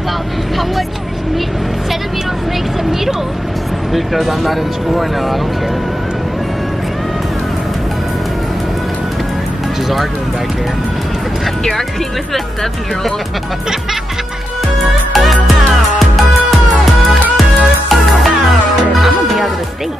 about how much me- centimeters makes a meter. Because I'm not in school right now, I don't care. She's arguing back here. You're arguing with a seven-year-old. I'm gonna be out of the state.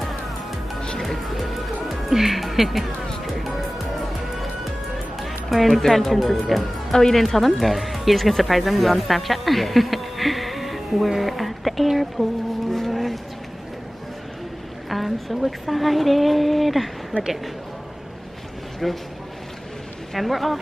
We're in But San don't know where we're Francisco. Oh, you didn't tell them? No. You're just gonna surprise them Yeah. on Snapchat? Yeah. We're at the airport. I'm so excited. Look it. Let's go. And we're off.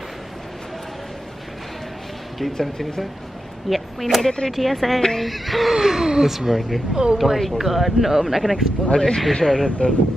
Gate 17 you said? Yes, we made it through TSA. This morning. oh Don't my god, no, I'm not gonna expose I just wish I it though.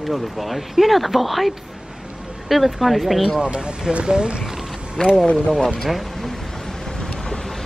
You know the vibes. You know the vibes. Let's go on this thingy. know I'm at here though. Y'all already know I'm at.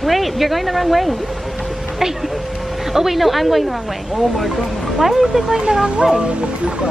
Wait, you're going the wrong way. oh wait, no, I'm going the wrong way. Oh my god. Why is it going the wrong way?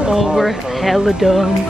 Oh, we're hella dumb.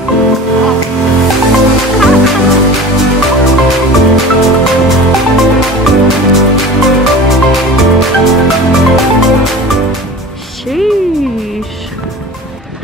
Sheesh.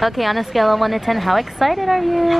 Okay, on a scale of 1 to 10, how excited are you?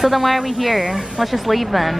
So then why are we here? Let's just leave then.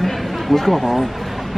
Let's go home.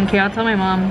Okay, I'll tell my mom.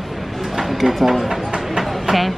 Okay, tell her. Okay.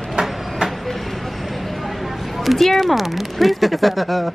Dear mom, please pick us up.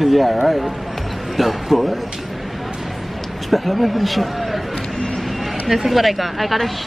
yeah, right. The foot? Let me finish it. This is what I got. I got a. Sh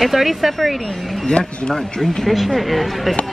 it's already separating. Yeah, because you're not drinking. This shit is.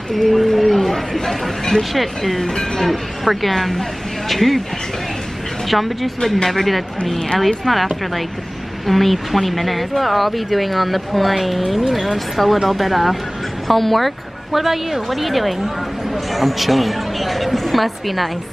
Ooh. This shit is friggin' cheap. Jamba Juice would never do that to me. At least not after like only 20 minutes. What I'll be doing on the plane. You know, just a little bit of homework. What about you? What are you doing? I'm chilling. Must be nice.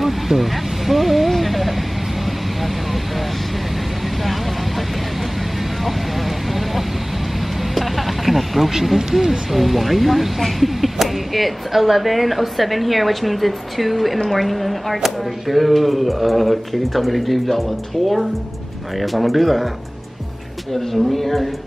What the fuck? What kind of broke shit is this? A wire? It's 11.07 here, which means it's 2 in the morning our time. do. Uh, Katie told me to give y'all a tour. I guess I'm gonna do that. Yeah, there's a mirror.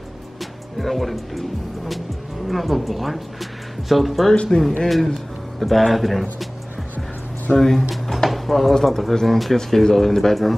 You know what to do. You know the vibes. So the first thing is the bathrooms. So, well, that's not the first thing. Kiss Katie's over in the bedroom.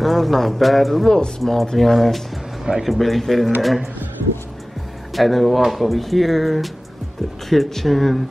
No, it's not bad. It's a little small to be honest. I could barely fit in there. And then we walk over here, the kitchen.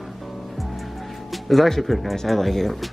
It's actually pretty nice. I like it.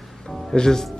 It's just,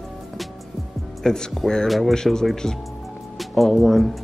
it's squared. I wish it was like just all one.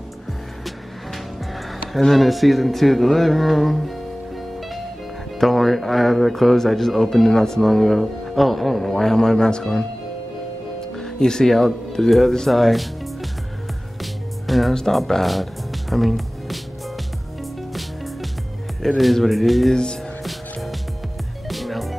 And then it's season two, the living room. Don't worry, I have it closed. I just opened it not so long ago. Oh, I don't know why I have my mask on. You see out to the other side. Know, it's not bad. I mean, it is what it is. You know.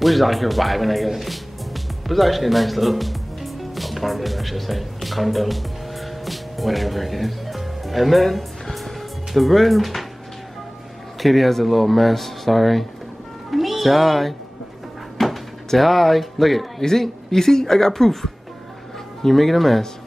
We're just out here vibing, I guess. It was actually a nice little apartment, I should say. Condo. Whatever it is. And then, the room. Kitty has a little mess, sorry. Me. Say hi. Say hi. Look at You see? You see? I got proof. You're making a mess.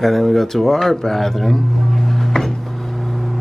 And then we go to our bathroom.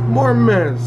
More mess.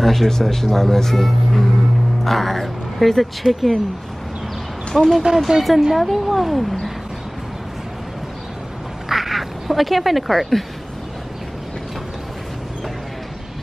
Ashley says she's not messy. Mm. Alright. There's a chicken. Oh my god, there's another one. Ah, well, I can't find a cart.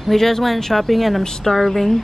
We just went shopping and I'm starving.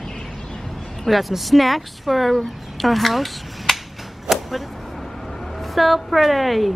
We got some snacks for our, our house. So pretty.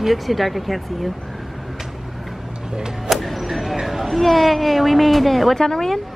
You look too dark, I can't see you. Okay. Yay, we made it. What town are we in? Uh,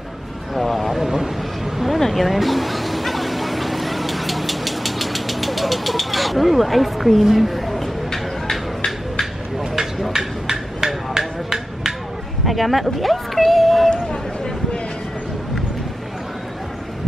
I don't know. I don't know either. Ooh, ice cream. I got my ube ice cream.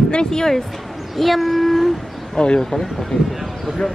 Let me see yours. Yum. Oh, you're recording? Okay. Let's go.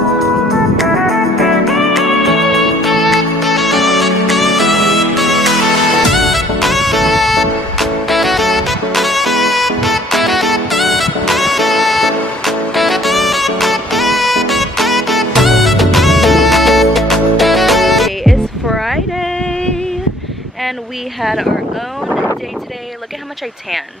Yesterday, look at how much I tanned.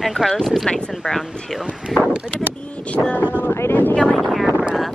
And Carlos is nice and brown too. Look at the beach though. I didn't take out my camera.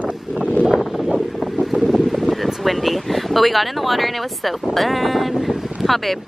It's windy. But we got in the water and it was so fun. Huh, babe?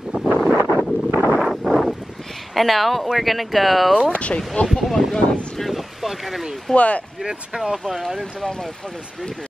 And now we're gonna go. Shake. Oh my god, that scared the fuck out of me. What? You didn't turn off my, I didn't turn off my fucking speaker.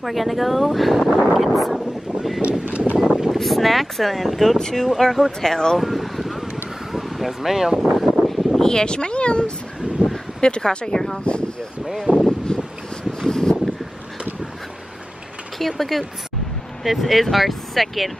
We're gonna go get some snacks and go to our hotel. Yes, ma'am. Yes, ma'ams. We have to cross right here, huh? Yes, ma'am. Cute bagoots. This is our second.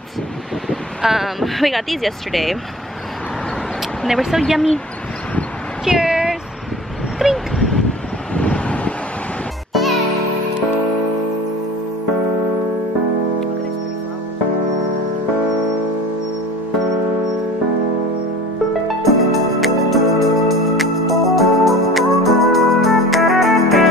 Um, we got these yesterday. And they were so yummy. Cheers.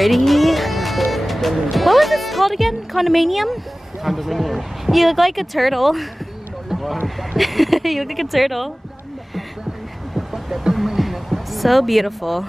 Pretty. What was this called again? Condominium? Condominium. You look like a turtle. You look like a turtle. So beautiful.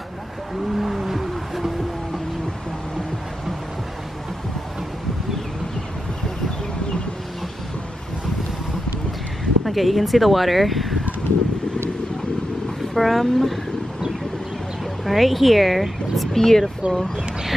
Okay, you can see the water from right here. It's beautiful.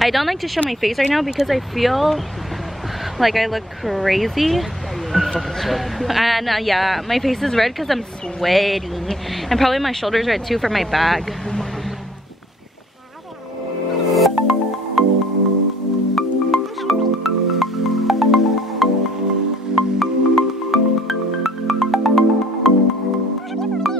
I don't like to show my face right now because I feel like I look crazy. And uh, yeah, my face is red because I'm sweating. And probably my shoulders red too for my bag.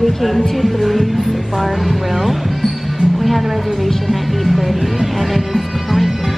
We came to Three Bar Grill. We had a reservation at 8.30 and it is currently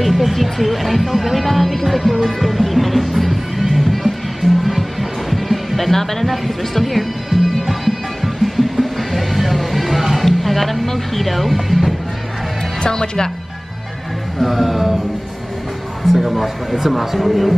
8.52 and I feel really bad because it closed in 8 minutes. But not bad enough because we're still here. I got a mojito. Tell them what you got. Um, it's like a Moscow, it's a Moscow mule.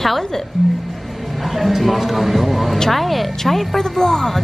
How is it? It's a Moscow don't. Try it. Try it for the vlog.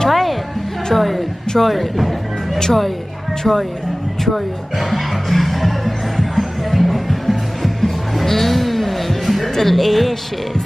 Try it. Try it. Try it. Try it. Try it. Try it. Mmm. Delicious.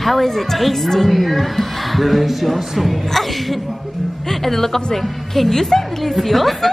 How is it tasting? Mmm. Delicioso. and then look off and say, Can you say delicioso?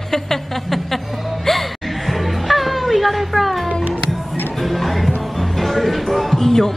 Yum.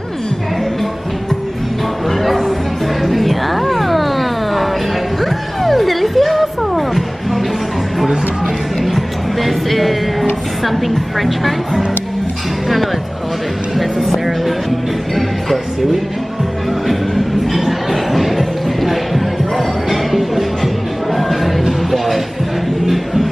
Yum. Mmm, delicioso. What is it? This is something french fries. I don't know what it's called necessarily. That seaweed?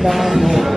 Why?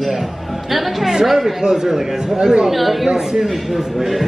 Yeah. I'm gonna try. Sorry we closed early, guys. Hopefully, No, no, soon close later.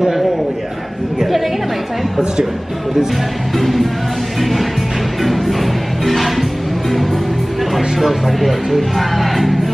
oh yeah, Can I get a time? Let's do it. We'll do. Yeah.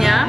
Yeah.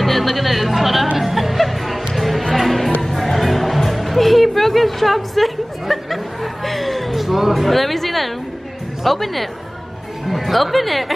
I. Look at this. Hold on. he broke his chopsticks. Let me see them. Open it. Open it.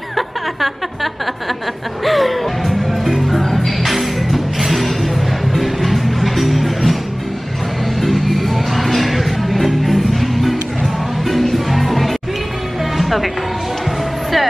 Okay, so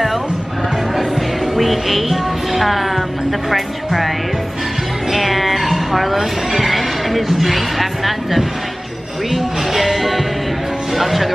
we ate um, the french fries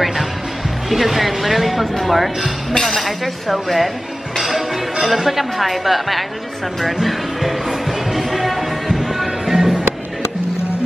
right now because they're literally closing the bar. Oh my god, my eyes are so red. It looks like I'm high, but my eyes are just sunburned.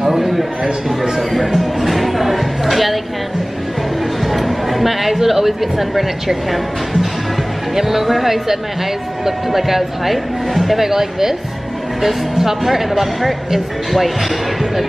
I don't think your eyes can get sunburned. Yeah, they can. My eyes would always get sunburned at cheer camp. Yeah, remember how I said my eyes looked like I was high? If I go like this, this top part and the bottom part is white. Look.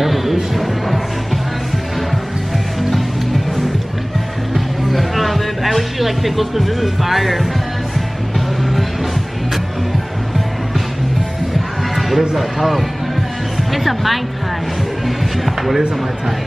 Revolution. Oh, babe, I wish you like pickles because this is fire. What is that? Tell 'em. It's a Mai Tai. What is a Mai Tai?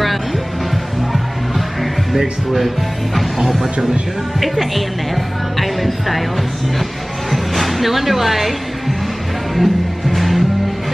Rum. Mixed with a whole bunch of other shit? It's an AMF, island style. No wonder why.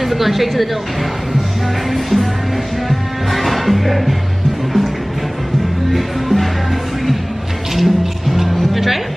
Is going straight to the dome. Try it?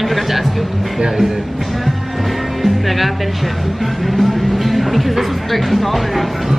I forgot to ask you. Yeah, you did. But I gotta finish it. Because this was $13.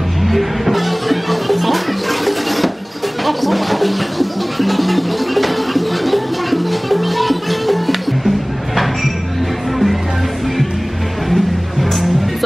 So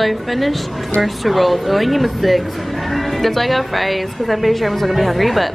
I finished first two rolls. It only came with six. That's why I got fries because I'm pretty sure I'm still gonna be hungry, but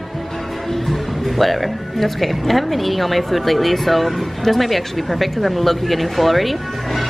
whatever. That's okay. I haven't been eating all my food lately, so this might be actually be perfect because I'm low-key getting full already.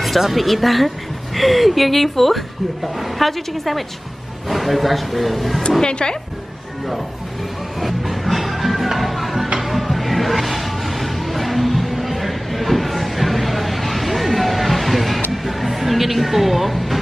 Still have to eat that. You're getting full? How's your chicken sandwich? It's actually good. Can I try it? No. I'm getting full.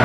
I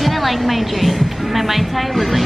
didn't like my drink. My Mai Tai was like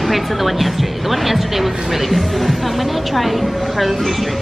compared to the one yesterday. The one yesterday was really good. So I'm gonna try Carlos's drink.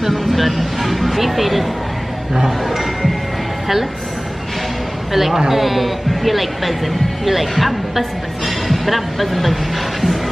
This one's good. Refaded. Hello? Or like, eh, you're like buzzing. You're like, I'm buzzing, buzzing. But I'm buzzing, buzzing.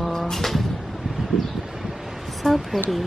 So pretty.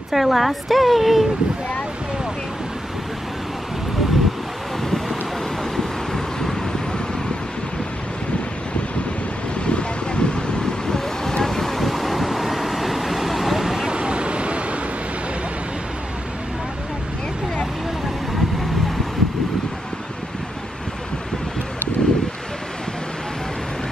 It's our last day.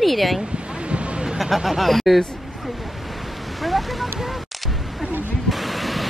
What are you doing?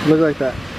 Look like that.